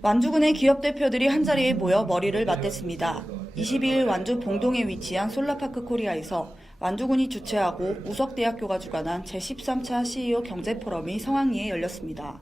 완주군의 기업 대표들이 한자리에 모여 머리를 맞댔습니다. 22일 완주 봉동에 위치한 솔라파크 코리아에서 완주군이 주최하고 우석대학교가 주관한 제13차 CEO 경제포럼이 성황리에 열렸습니다.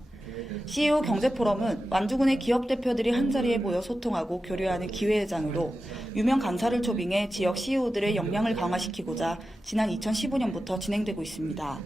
CEO 경제포럼은 완주군의 기업 대표들이 한자리에 모여 소통하고 교류하는 기회의 장으로 유명 강사를 초빙해 지역 CEO들의 역량을 강화시키고자 지난 2015년부터 진행되고 있습니다.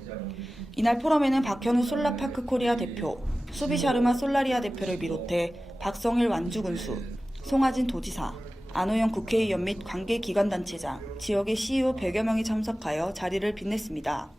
이날 포럼에는 박현우 솔라파크 코리아 대표, 수비 샤르마 솔라리아 대표를 비롯해 박성일 완주군수, 송하진 도지사, 안호영 국회의원 및 관계 기관단체장, 지역의 CEO 100여 명이 참석하여 자리를 빛냈습니다.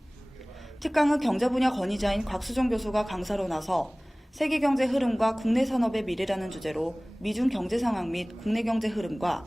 특강은 경제 분야 권위자인 곽수정 교수가 강사로 나서 세계 경제 흐름과 국내 산업의 미래라는 주제로 미중 경제 상황 및 국내 경제 흐름과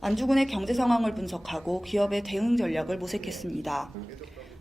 완주군의 경제 상황을 분석하고 기업의 대응 전략을 모색했습니다.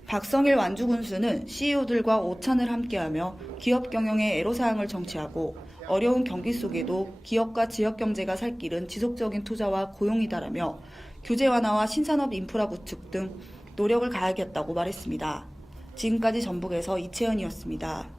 박성일 완주군수는 CEO들과 오찬을 함께하며 기업 경영의 애로사항을 정치하고 어려운 경기 속에도 기업과 지역 경제가 살 길은 지속적인 투자와 고용이다라며 규제 완화와 신산업 인프라 구축 등 노력을 가하겠다고 말했습니다. 지금까지 전북에서 이채연이었습니다.